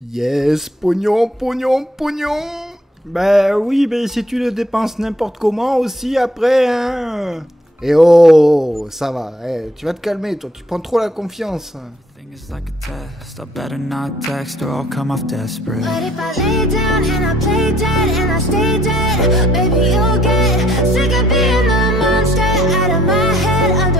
Yes, pognon, pognon, pognon. Ben oui, mais si tu le dépenses n'importe comment aussi après, hein. Eh oh, ça va, eh, tu vas te calmer, toi, tu prends trop la confiance.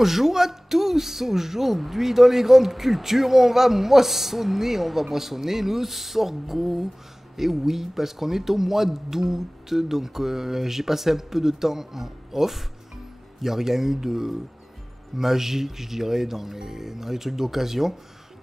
Bonjour à tous Aujourd'hui, dans les grandes cultures, on va moissonner, on va moissonner le sorgho. Et oui, parce qu'on est au mois d'août, donc euh, j'ai passé un peu de temps en off. Il n'y a rien eu de magique, je dirais, dans les, trucs d'occasion.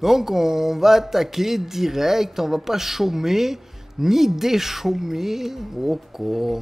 Donc on va attaquer direct, on va pas chômer, ni déchômer. Oh con.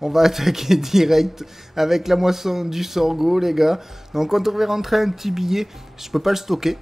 On va attaquer direct avec la moisson du sorgho, les gars. Donc quand on va rentrer un petit billet, je peux pas le stocker,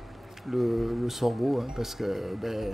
le, le sorgho, hein, parce que ben,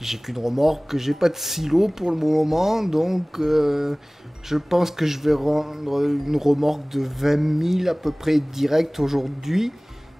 j'ai qu'une remorque, j'ai pas de silo pour le moment, donc euh, je pense que je vais rendre une remorque de 20 000 à peu près direct aujourd'hui.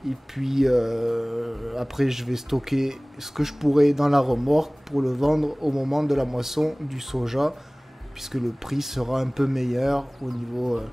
Et puis euh, après, je vais stocker ce que je pourrais dans la remorque pour le vendre au moment de la moisson du soja, puisque le prix sera un peu meilleur au niveau. euh,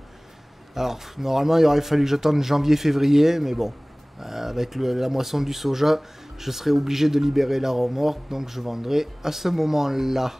Alors, normalement, il aurait fallu que j'attende janvier-février, mais bon, euh, avec la moisson du soja, je serai obligé de libérer la remorque, donc je vendrai à ce moment-là.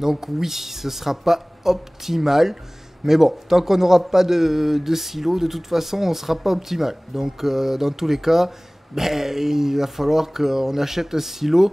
Donc oui, ce sera pas optimal. Mais bon, tant qu'on n'aura pas de, silo, de toute façon, on sera pas optimal. Donc euh, dans tous les cas, ben, il va falloir qu'on achète un silo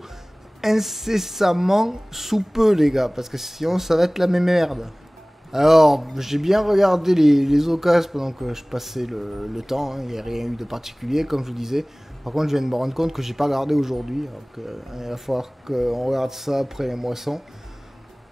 incessamment sous peu, les gars. Parce que sinon, ça va être la même merde. Alors, j'ai bien regardé les, les occasions pendant que je passais le, temps. hein. Il n'y a rien eu de particulier, comme je vous disais. Par contre, je viens de me rendre compte que j'ai pas regardé aujourd'hui. Euh, il va falloir qu'on regarde ça après les moissons.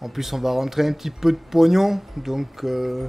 En plus, on va rentrer un petit peu de pognon. Donc, euh,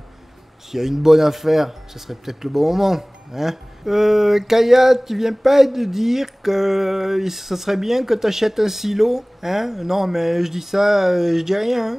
s'il y a une bonne affaire, ce serait peut-être le bon moment. Hein Euh, Kaya, tu viens pas de dire que ce serait bien que t'achètes un silo, hein? Non, mais je dis ça, euh, je dis rien, hein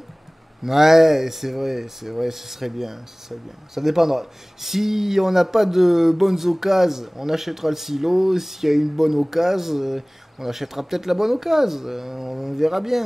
Ouais, c'est vrai, c'est vrai, ce serait bien, ce serait bien. Ça dépendra. Si on n'a pas de bonnes occasions, on achètera le silo. S'il y a une bonne occasion, euh, on achètera peut-être la bonne occasion. On verra bien.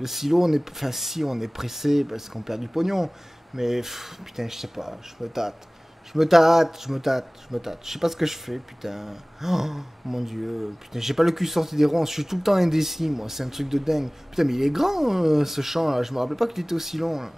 Le silo, on est, enfin si, on est pressé parce qu'on perd du pognon. Mais putain, je sais pas, je me tâte. Je me tâte, je me tâte, je me tâte. Je sais pas ce que je fais, putain. Oh, mon dieu, putain, j'ai pas le cul sorti des ronds. Je suis tout le temps indécis, moi. C'est un truc de dingue. Putain, mais il est grand, euh, ce champ là. Je me rappelais pas qu'il était aussi long. Là.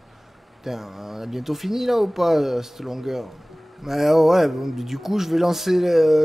Putain, on a bientôt fini là ou pas, euh, cette longueur? Ouais, ouais, bon, du coup, je vais lancer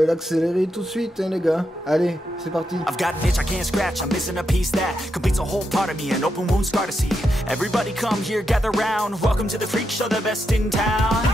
l'accéléré tout de suite, hein, les gars. Allez, c'est parti. I've got an itch I can't scratch. I'm missing a piece that completes a whole part of me. An open wound scar to see. Everybody come here, gather round. Welcome to the freak show, the best in town.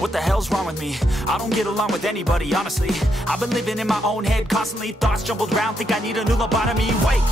What the hell's wrong with me? I don't get along with anybody, honestly. I've been living in my own head, constantly thoughts jumbled round. Think I need a new lobotomy? Wait,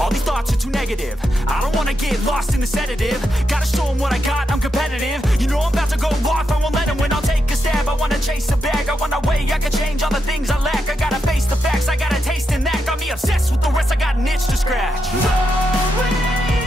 all these thoughts are too negative. I don't wanna get lost in the sedative. Gotta show 'em what I got, I'm competitive. You know I'm about to go off, I won't let 'em win. I'll take a stab. I wanna chase a bag, I wanna weigh. I can change all the things I lack. I gotta face the facts, I got a taste in that. Got me obsessed with the rest, I got an itch to scratch. I'll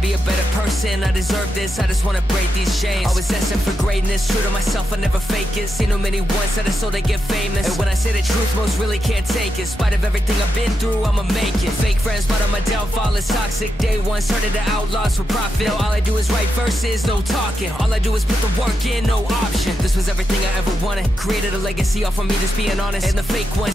be a better person. I deserve this. I just wanna break these chains. Always asking for greatness, true to myself, I never fake it. Seen too many once that I so they get famous. And when I say the truth, most really can't take it. In spite of everything I've been through, I'ma make it. Fake friends, but on my downfall is toxic. Day one started the outlaws for profit. Now all I do is write verses, no talking. All I do is put the work in, no option. This was everything I ever wanted. Created a legacy off of me, just being honest. And the fake ones.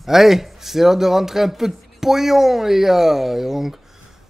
Allez, c'est l'heure de rentrer un peu de pognon, les gars. Donc,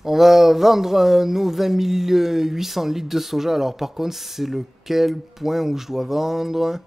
on va vendre euh, nos 20 800 litres de soja. Alors, par contre, c'est lequel point où je dois vendre?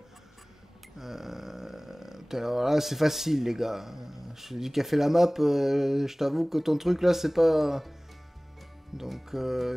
Euh... Alors là, c'est facile, les gars. Je te dis qu'a fait la map, euh, je t'avoue que ton truc là, c'est pas. Donc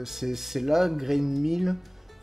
c'est là, Grain Mill.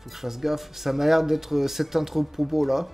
Faut que je fasse gaffe. Ça m'a l'air d'être cet entrepôt là.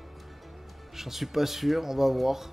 J'en suis pas sûr, on va voir.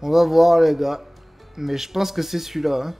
On va voir les gars. Mais je pense que c'est celui-là. hein.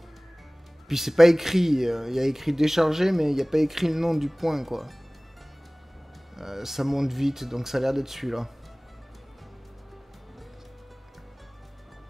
C'est pas écrit, euh, il y a écrit déchargé, mais il n'y a pas écrit le nom du point quoi. Euh, ça monte vite, donc ça a l'air d'être celui-là.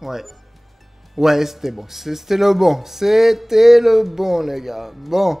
Ouais. Ouais, c'était bon. C'était le bon. C'était le bon, les gars. Bon.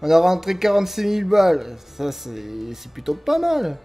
On a rentré 46 000 balles. Ça, c'est c'est plutôt pas mal.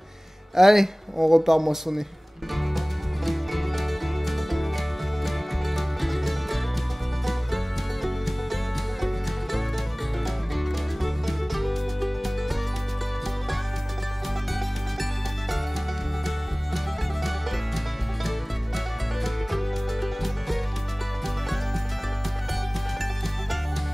Allez, on repart moissonner.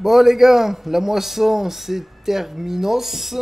Bon les gars, la moisson c'est terminos.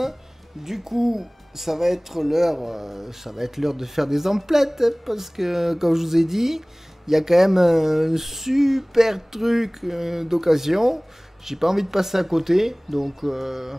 Du coup, ça va être l'heure, euh, ça va être l'heure de faire des emplettes parce que comme je vous ai dit, il y a quand même un super truc euh, d'occasion. J'ai pas envie de passer à côté, donc euh,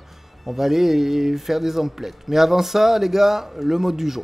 on va aller faire des emplettes. Mais avant ça, les gars, le mode du jour.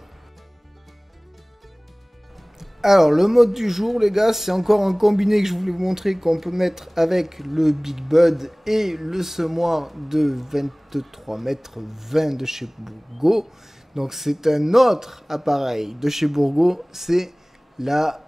Alors, le mode du jour, les gars, c'est encore un combiné que je voulais vous montrer qu'on peut mettre avec le Big Bud et le semoir de 23 mètres 20 de chez Bourgo. Donc, c'est un autre appareil de chez Bourgo, c'est la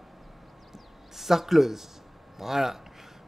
sarcleuse. Voilà.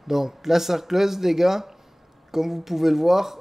Donc, la sarcleuse, les gars, comme vous pouvez le voir,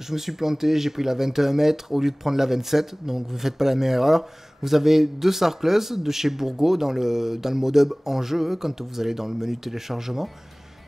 je me suis planté, j'ai pris la 21 mètres au lieu de prendre la 27, donc vous faites pas la même erreur. Vous avez deux sarcleuses de chez Bourgo dans le, dans le mode hub en jeu quand vous allez dans le menu téléchargement.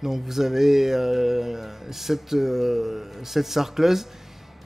Donc vous avez euh, cette, euh, cette sarcleuse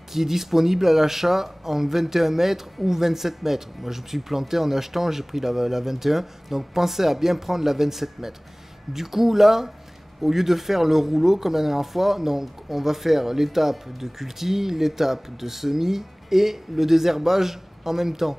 qui est disponible à l'achat en 21 mètres ou 27 mètres. Moi je me suis planté en achetant, j'ai pris la, la 21. Donc pensez à bien prendre la 27 mètres. Du coup là, au lieu de faire le rouleau comme la dernière fois, donc on va faire l'étape de culti, l'étape de semis et le désherbage en même temps.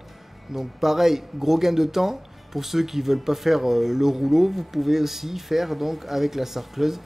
Donc pareil, gros gain de temps. Pour ceux qui veulent pas faire euh, le rouleau, vous pouvez aussi faire donc avec la sarcleuse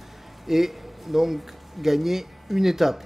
et donc gagner une étape.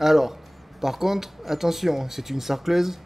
Alors, par contre, attention, c'est une sarcleuse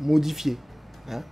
modifiée. Hein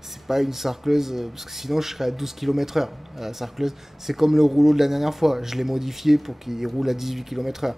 c'est pas une sarcleuse, euh, parce que sinon je serais à 12 km/h. La sarcleuse, c'est comme le rouleau de la dernière fois. Je l'ai modifié pour qu'il roule à 18 km/h.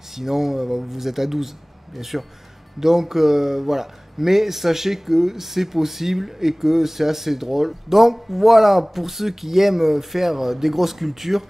Sinon, euh, vous êtes à 12, bien sûr. Donc voilà. Mais sachez que c'est possible et que c'est assez drôle. Donc voilà, pour ceux qui aiment faire des grosses cultures,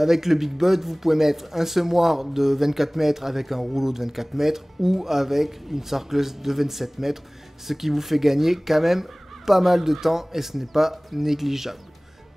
avec le Big Bud, vous pouvez mettre un semoir de 24 mètres avec un rouleau de 24 mètres ou avec une sarcleuse de 27 mètres, ce qui vous fait gagner quand même pas mal de temps et ce n'est pas négligeable.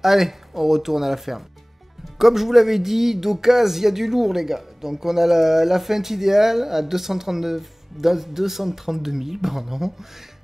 Allez, on retourne à la ferme. Comme je vous l'avais dit, d'occasion, il y a du lourd, les gars. Donc, on a la, la feinte idéale à 232, 232 000, pardon.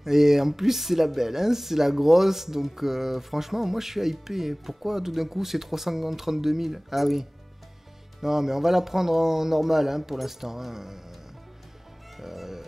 Et en plus, c'est la belle, hein, c'est la grosse. Donc, euh, franchement, moi, je suis hypé. Pourquoi tout d'un coup, c'est 332 000 Ah oui. Non, mais on va la prendre en normal hein, pour l'instant. hein. Euh,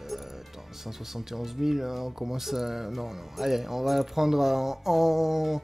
attends, 171 000, hein, on commence à... Non, non. Allez, on va la prendre en, en,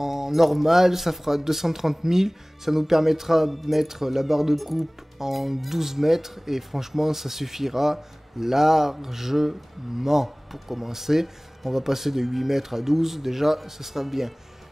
en normal. Ça fera 230 000. Ça nous permettra de mettre la barre de coupe en 12 mètres. Et franchement, ça suffira largement pour commencer. On va passer de 8 mètres à 12. Déjà, ce sera bien.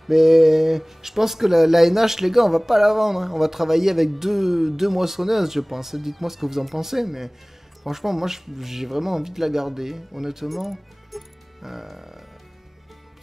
Mais je pense que la, NH, les gars, on va pas la vendre. hein. On va travailler avec deux, moissonneuses, je pense. Dites-moi ce que vous en pensez, mais franchement, moi, j'ai vraiment envie de la garder, honnêtement. Euh,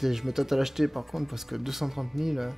Je me tâte à l'acheter, par contre, parce que 230 000... euh,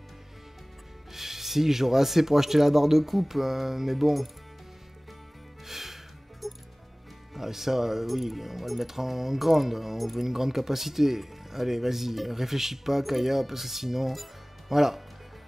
Si, j'aurai assez pour acheter la barre de coupe, euh, mais bon... Ah, ça, oui, on va le mettre en grande. On veut une grande capacité. Allez, vas-y, réfléchis pas, Kaya, parce que sinon... Voilà.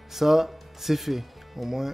Ça, c'est fait. Au moins...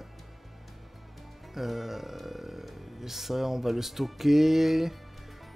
Euh, ça, on va le stocker.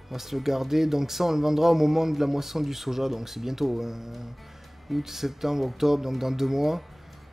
On va se le garder. Donc ça, on le vendra au moment de la moisson du soja. Donc c'est bientôt. hein. Août, septembre, octobre, donc dans deux mois.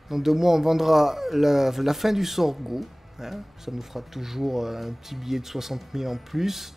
Dans deux mois, on vendra la, la fin du sorgho. hein. Ça nous fera toujours euh, un petit billet de 60 000 en plus.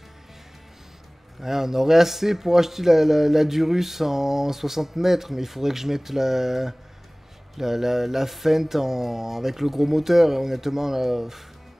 Hein, on aurait assez pour acheter la, la, Durus en 60 mètres, mais il faudrait que je mette la, la, la, avec le gros moteur. Et honnêtement, là,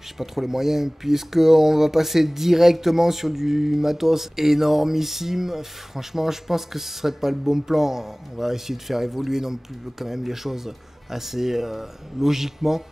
j'ai pas trop les moyens. Puis est-ce qu'on va passer directement sur du matos énormissime? Franchement, je pense que ce serait pas le bon plan. On va essayer de faire évoluer non plus quand même les choses assez euh, logiquement.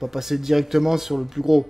Pas passer directement sur le plus gros.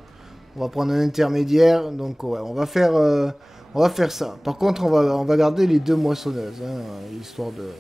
On va prendre un intermédiaire. Donc ouais, on va faire, euh, on va faire ça. Par contre, on va, on va garder les deux moissonneuses, hein, histoire de,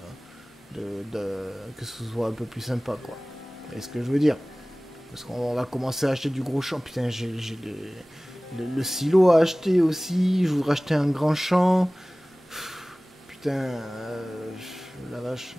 que ce soit un peu plus sympa, quoi. est ce que je veux dire? Parce qu'on va commencer à acheter du gros champ. Putain, j'ai le, le silo à acheter aussi. Je voudrais acheter un grand champ. Putain, euh, la vache.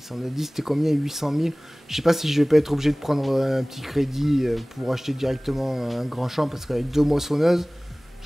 Si on a dit c'était combien? 800 000 Je sais pas si je vais pas être obligé de prendre un petit crédit euh, pour acheter directement un grand champ parce qu'avec deux moissonneuses,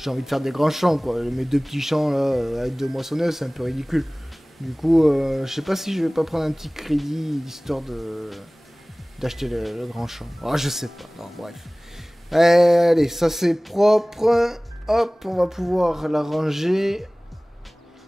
j'ai envie de faire des grands champs quoi. Mes deux petits champs là euh, avec deux moissonneuses, c'est un peu ridicule. Du coup, euh, je sais pas si je vais pas prendre un petit crédit histoire de d'acheter le, grand champ. Ah, je sais pas. Non, bref. Allez, ça c'est propre. Hop, on va pouvoir la ranger.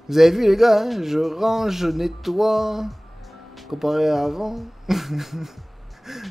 Vous avez vu les gars, hein, je range, je nettoie. Comparé à avant.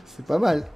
c'est pas mal.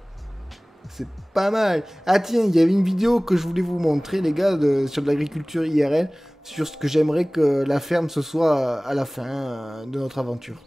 C'est pas mal. Ah tiens, il y avait une vidéo que je voulais vous montrer les gars sur de l'agriculture IRL. Sur ce que j'aimerais que la ferme ce soit à la fin euh, de notre aventure.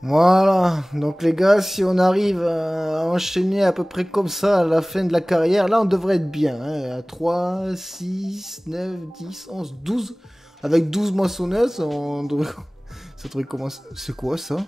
Voilà, donc les gars, si on arrive à enchaîner à peu près comme ça à la fin de la carrière, là on devrait être bien. Hein, à 3, 6, 9, 10, 11, 12. Avec 12 moissonneuses, on devrait... Devrait commencer... C'est quoi ça?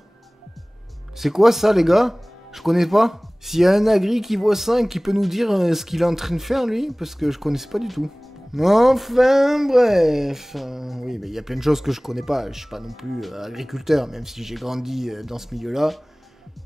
C'est quoi ça les gars? Je connais pas. S'il y a un agri qui voit ça et qui peut nous dire euh, ce qu'il est en train de faire lui, parce que je connaissais pas du tout. Enfin, bref. Euh, oui, mais il y a plein de choses que je connais pas. Je suis pas non plus euh, agriculteur, même si j'ai grandi dans ce milieu-là.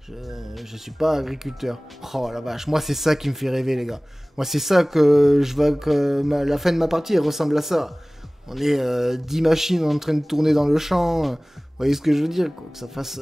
Je, je suis pas agriculteur. Oh la vache, moi c'est ça qui me fait rêver, les gars. Moi c'est ça que je veux que la fin de ma partie ressemble à ça. On est euh, 10 machines en train de tourner dans le champ. Vous voyez ce que je veux dire quoi, Que ça fasse.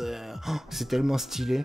oh, c'est tellement stylé.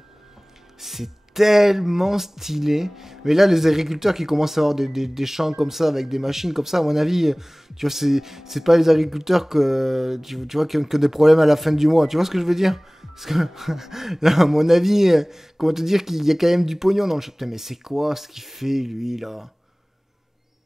C'est tellement stylé. Mais là, les agriculteurs qui commencent à avoir des, champs comme ça, avec des machines comme ça, à mon avis, euh, tu vois, c'est, pas les agriculteurs vois, qui ont, des problèmes à la fin du mois. Tu vois ce que je veux dire? Parce que, là, à mon avis, euh, comment te dire qu'il y a quand même du pognon dans le champ. Mais c'est quoi ce qu'il fait, lui, là?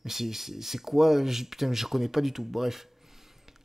Mais c'est quoi? Je, Putain, je connais pas du tout. Bref.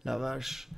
La vache.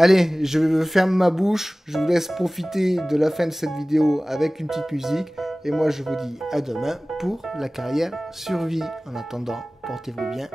Allez, je ferme ma bouche. Je vous laisse profiter de la fin de cette vidéo avec une petite musique. Et moi, je vous dis à demain pour la carrière survie. En attendant, portez-vous bien.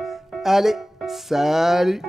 Allez, salut.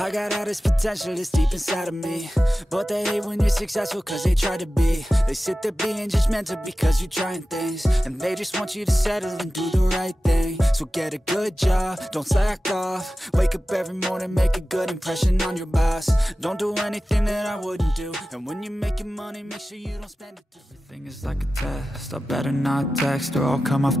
I got all this potential that's deep inside of me. But they hate when you're successful cause they try to be. They sit there being judgmental because you're trying things. And they just want you to settle and do the right thing. So get a good job, don't slack off. Wake up every morning, make a good impression on your boss. Don't do anything that I wouldn't do. And when you're making money, make sure you don't spend it. Everything is like a test. I better not text or I'll come off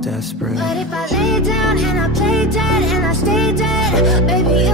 desperate. But if I lay down and I play dead and I stay dead, baby,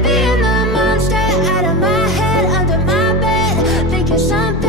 being the monster out of my head, under my bed, thinking something.